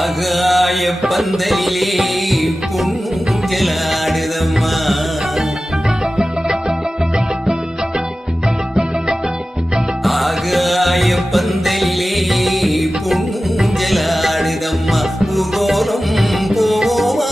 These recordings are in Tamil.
ஆகாய பந்தலிலே பொன்முஞ்சலாடுதம்மா ஆகாய பந்தலிலே பொன்முஞ்சலாடுதம்மா ஊர்கோலம் போவோமா?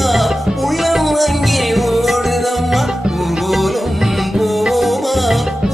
உள்ளம் அங்கே ஓடுதம்மா. ஊர்கோலம் போவோமா?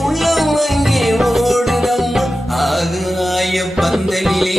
உள்ளம் அங்கே ஓடுதம்மா. ஆகாய பந்தலிலே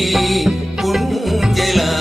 பொன்முஞ்சலாடுதம்மா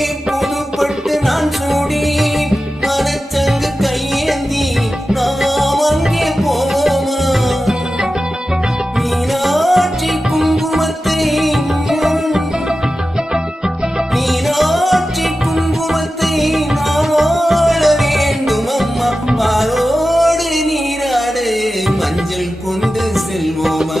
செல்வோமா?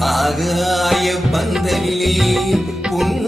ஆகாய பந்தலிலே உன்